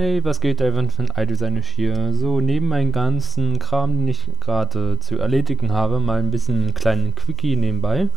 Hey, was geht, Evan von iDesignish hier. So, neben meinem ganzen Kram, den ich gerade zu erledigen habe, mal ein bisschen einen kleinen Quickie nebenbei.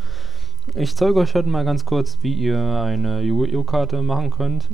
Ich zeige euch heute mal ganz kurz, wie ihr eine Yu-Gi-Oh! Karte machen könnt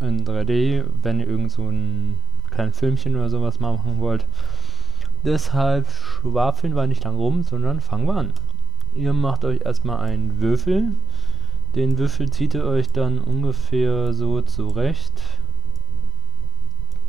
in 3D, wenn ihr irgend so ein kleines Filmchen oder sowas machen wollt. Deshalb schwafeln wir nicht lang rum, sondern fangen wir an. Ihr macht euch erstmal einen Würfel. Den Würfel zieht ihr euch dann ungefähr so zurecht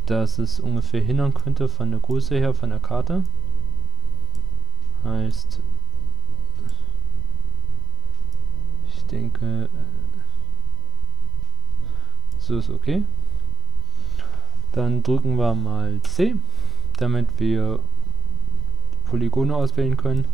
dass es ungefähr hindern könnte von der Größe her von der Karte. Heißt, ich denke, so ist okay. Dann drücken wir mal C, damit wir Polygone auswählen können.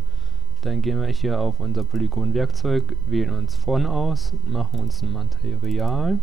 Dann gehen wir hier auf unser Polygon-Werkzeug, wählen uns vorne aus, machen uns ein Material.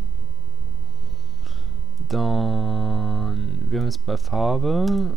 Dann wir haben es bei Farbe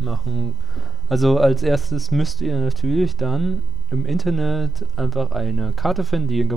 machen. Also als erstes müsst ihr natürlich dann im Internet einfach eine Karte finden, die,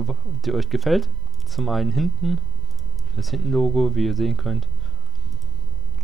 die euch gefällt. Zum einen hinten, das Hinten-Logo, wie ihr sehen könnt.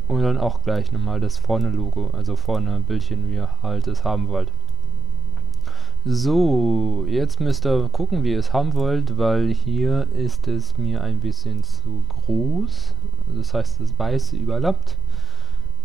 Und dann auch gleich nochmal das Vorne-Logo, also vorne Bildchen, wie ihr halt es haben wollt. So, jetzt müsst ihr gucken, wie ihr es haben wollt, weil hier ist es mir ein bisschen zu groß. Das heißt, das Weiße überlappt.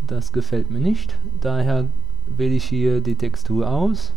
Das gefällt mir nicht. Daher wähle ich hier die Textur aus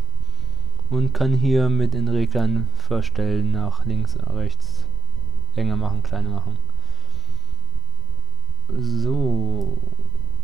und kann hier mit den Reglern verstellen nach links, rechts, länger machen, kleiner machen. So,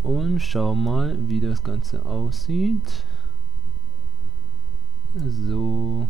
und schau mal, wie das Ganze aussieht. So.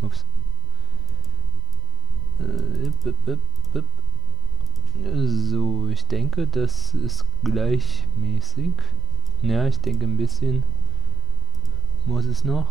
Ups. Äh, so, ich denke, das ist gleichmäßig. Ja, ich denke ein bisschen muss es noch.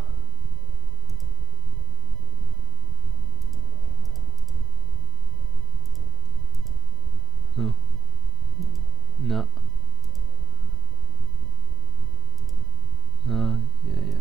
So. Na. Ah, ja, ja.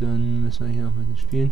Dann müssen wir hier noch ein bisschen spielen.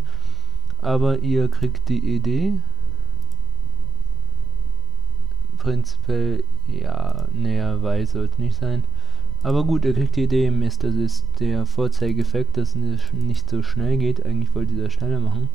Aber ihr kriegt die Idee. Prinzipiell, ja, näher weiß sollte nicht sein. Aber gut, ihr kriegt die Idee, Mist, das ist der Vorzeigeffekt, dass es nicht so schnell geht. Eigentlich wollte ich das schneller machen.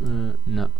Äh, na.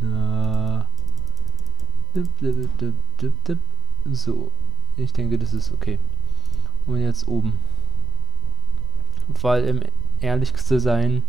Na. Dip, dip, dip. So, ich denke, das ist okay. Und jetzt oben. Weil im ehrlichste sein,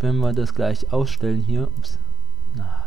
wenn wir das gleich ausstellen hier, ups, na,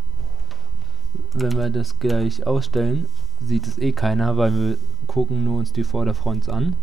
wenn wir das gleich ausstellen, sieht es eh keiner, weil wir gucken nur uns die Vorderfronts an.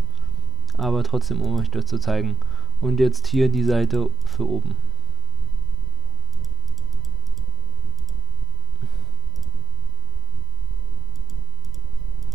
Aber trotzdem, um euch das zu zeigen. Und jetzt hier die Seite für oben.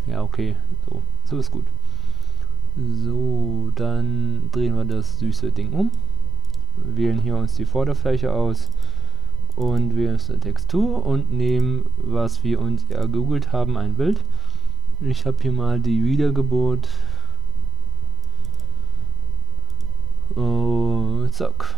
Ja, okay. So, so ist gut. So, dann drehen wir das süße Ding um. Wählen hier uns die Vorderfläche aus und wählen uns eine Textur und nehmen, was wir uns ergoogelt haben, ein Bild. Ich habe hier mal die Wiedergeburt. Und zack.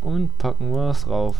Und packen wir es drauf.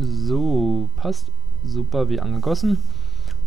So, passt super wie angegossen.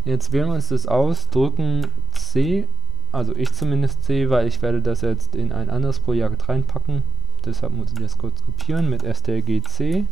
Jetzt wählen wir uns das aus, drücken C, also ich zumindest C, weil ich werde das jetzt in ein anderes Projekt reinpacken. Deshalb muss ich das kurz kopieren mit strgc.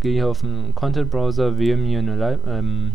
Gehe hier auf den Content Browser, wähle mir eine Light, ähm,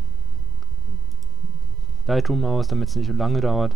Lightroom aus, damit es nicht so lange dauert.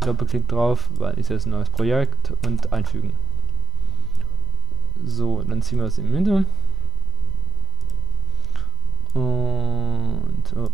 Doppelklick drauf, weil ist jetzt ein neues Projekt und einfügen. So, dann ziehen wir es in die Mitte. Und oh,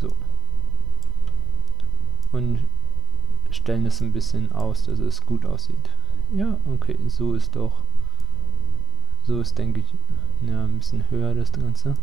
so. Und stellen es ein bisschen aus, dass es gut aussieht. Ja, okay, so ist doch. So ist, denke ich, ja, ein bisschen höher das Ganze.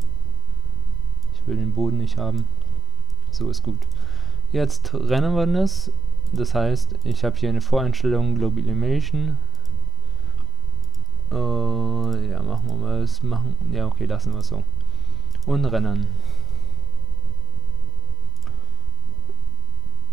Ich will den Boden nicht haben. So ist gut. Jetzt rennen wir das. Das heißt, ich habe hier eine Voreinstellung Global Animation. Uh, ja, machen wir mal. Machen. Ja, okay, lassen wir es so. Und rennen.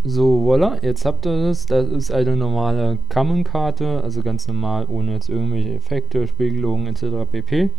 So, voilà, jetzt habt ihr das. Das ist eine normale Common-Karte, also ganz normal, ohne jetzt irgendwelche Effekte, Spiegelungen etc. pp.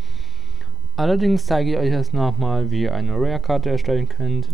Allerdings zeige ich euch jetzt nochmal, wie ihr eine Rare-Karte erstellen könnt.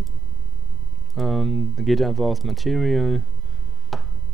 Ähm, geht einfach auf Material,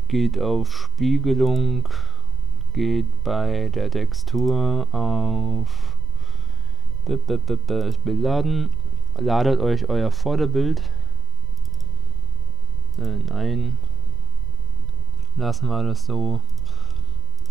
geht auf Spiegelung, geht bei der Textur auf Bild laden, ladet euch euer Vorderbild äh, nein. Lassen wir das so.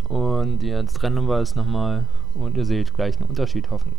Und jetzt trennen wir es nochmal und ihr seht gleich einen Unterschied hoffen.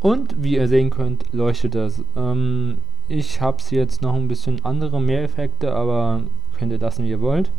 Und wie ihr sehen könnt, leuchtet das. Ähm, ich habe es jetzt noch ein bisschen andere Mehreffekte, aber könnt ihr lassen, wie ihr wollt.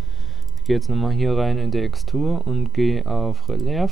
Ich gehe jetzt nochmal hier rein in die Textur und gehe auf Relief.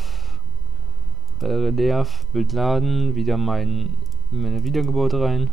Relief, Bild laden, wieder mein, meine Wiedergeburt rein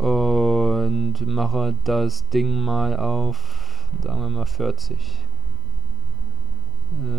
und mache das Ding mal auf, sagen wir mal 40.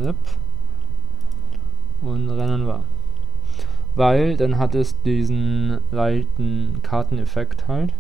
Yep. Und rennen wir. Weil dann hat es diesen leichten Karteneffekt halt.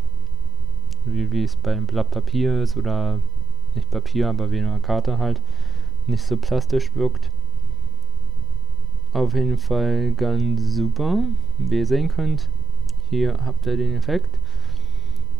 Wie, es beim Blatt Papier ist oder nicht Papier, aber wie eine Karte halt. Nicht so plastisch wirkt. Auf jeden Fall ganz super. Wie ihr sehen könnt, hier habt ihr den Effekt.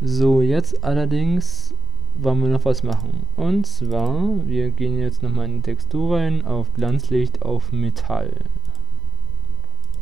So, jetzt allerdings wollen wir noch was machen. Und zwar, wir gehen jetzt nochmal in die Textur rein, auf Glanzlicht, auf Metall.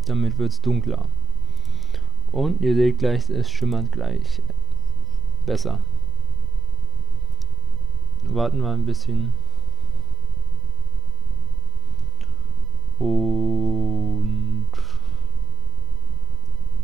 Damit wird es dunkler. Und ihr seht gleich, es schimmert gleich besser. Warten wir ein bisschen. Und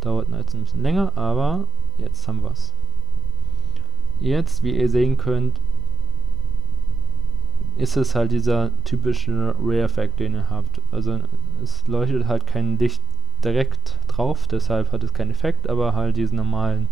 dauert jetzt ein bisschen länger, aber jetzt haben wir es. Jetzt, wie ihr sehen könnt, ist es halt dieser typische Rare-Effekt, den ihr habt. Also es leuchtet halt kein Licht direkt drauf, deshalb hat es keinen Effekt, aber halt diesen normalen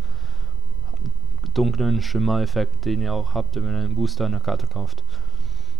dunklen Schimmer-Effekt, den ihr auch habt, wenn ihr einen Booster in der Karte kauft.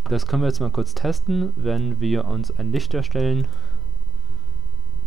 Das können wir jetzt mal kurz testen, wenn wir uns ein Licht erstellen.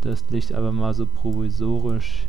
Das Licht aber mal so provisorisch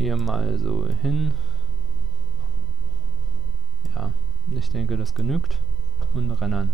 hier mal so hin. Ja, ich denke, das genügt. Und rennen.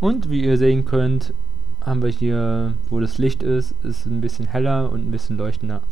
Und wie ihr sehen könnt, haben wir hier, wo das Licht ist, ist ein bisschen heller und ein bisschen leuchtender.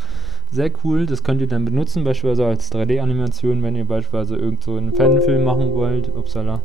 Sehr cool, das könnt ihr dann benutzen, beispielsweise als 3D-Animation, wenn ihr beispielsweise irgend so einen Fanfilm machen wollt, upsala,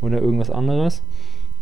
oder irgendwas anderes.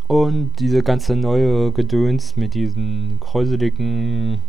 Und diese ganze neue Gedöns mit diesen kräuseligen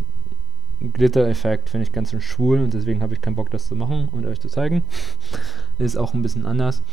Glitter-Effekt finde ich ganz schön schwul und deswegen habe ich keinen Bock, das zu machen und euch zu zeigen. Ist auch ein bisschen anders.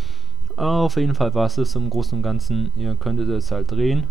Auf jeden Fall war es das im Großen und Ganzen. Ihr könntet es halt drehen.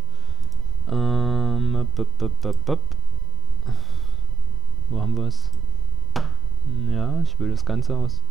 Ähm, Wo haben wir es? Ja, ich will das Ganze aus.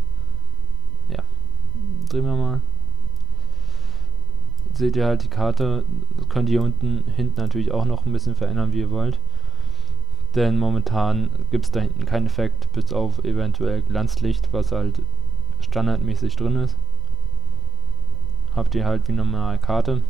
Ja, drehen wir mal. Seht ihr halt die Karte. Das könnt ihr unten hinten natürlich auch noch ein bisschen verändern, wie ihr wollt. Denn momentan gibt es da hinten keinen Effekt, bis auf eventuell Glanzlicht, was halt standardmäßig drin ist. Habt ihr halt wie normal Karte.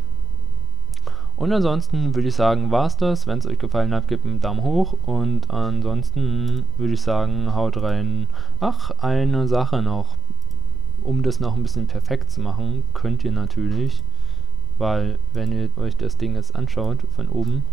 Und ansonsten würde ich sagen, war es das. Wenn es euch gefallen hat, gebt einen Daumen hoch. Und ansonsten würde ich sagen, haut rein. Ach, eine Sache noch. Um das noch ein bisschen perfekt zu machen, könnt ihr natürlich, weil wenn ihr euch das Ding jetzt anschaut, von oben,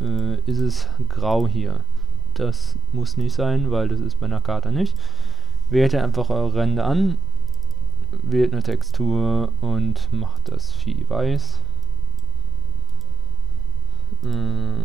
äh, ist es grau hier. Das muss nicht sein, weil das ist bei einer Karte nicht. Wählt einfach eure Ränder an, wählt eine Textur und macht das Vieh weiß. Äh,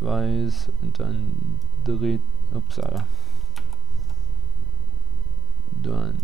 weiß und dann dreht, upsala. Dann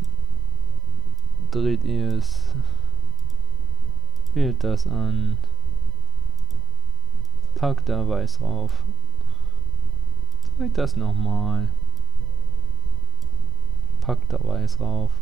dreht ihr es, wählt das an pack da weiß drauf. Zeig das nochmal. Pack da weiß drauf.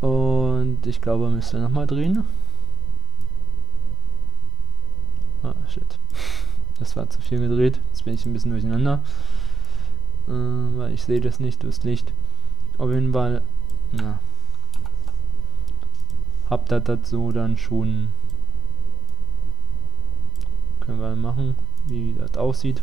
Und ich glaube, müsste nochmal drehen. Ah, shit. Das war zu viel gedreht. Jetzt bin ich ein bisschen durcheinander. Äh, weil ich sehe das nicht, das Licht. Auf jeden Fall, na. Habt ihr das so dann schon Können wir machen, wie das aussieht.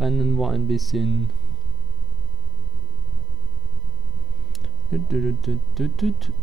Rennen wir ein bisschen.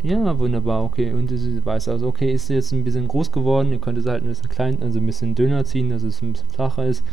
Ja, wunderbar, okay. Und es weiß also, okay, ist jetzt ein bisschen groß geworden. Ihr könnt es halt ein bisschen klein, also ein bisschen dünner ziehen, dass es ein bisschen flacher ist.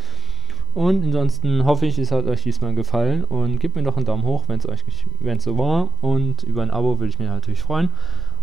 Und ansonsten hoffe ich, es hat euch diesmal gefallen und gebt mir doch einen Daumen hoch, wenn es euch wenn es so war. Und über ein Abo würde ich mich natürlich freuen.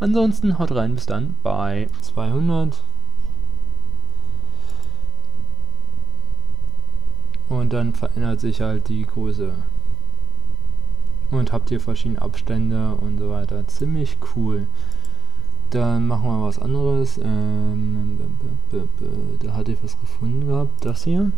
Ansonsten haut rein, bis dann bei 200. Und dann verändert sich halt die Größe und habt hier verschiedene Abstände und so weiter. Ziemlich cool. Dann machen wir was anderes. Ähm, da hatte ich was gefunden gehabt. Das hier.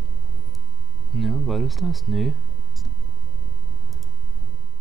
Ja, war das das? Nee.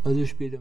Also ich spiele